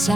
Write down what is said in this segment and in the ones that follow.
ใจ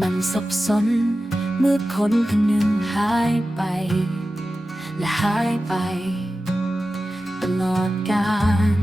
มันสับสน เมื่อคนคนหนึ่งหายไป และหายไป ตลอดกาล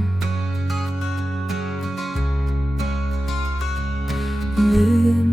ลืม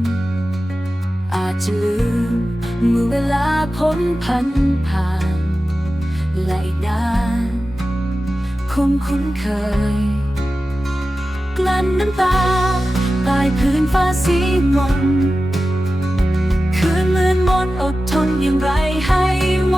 อาจจะลืม เมื่อเวลาพ้นพันผ่านแลนานคงคุ้นเคย กลั้นน้ำตา พื้นฟ้าสีมนคืนมือนมนอดทนอย่างไรให้ไหว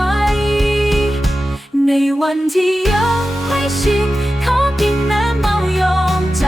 ในวันที่ยังไม่ชินขอกินน้ำเมายอมใจ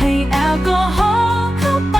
ให้แอลกอฮอล์เข้าไป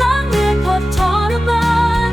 ล้างเลือนพดทรมาน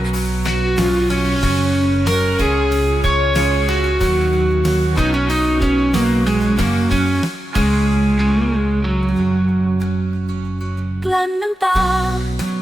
กลั้นน้ำตา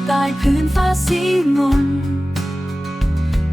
ใต้พื้นฟ้าสีมน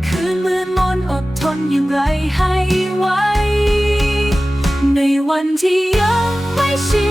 คืนมืดมนอดทนอย่างไรให้ไวในวันที่ยังไม่ชิน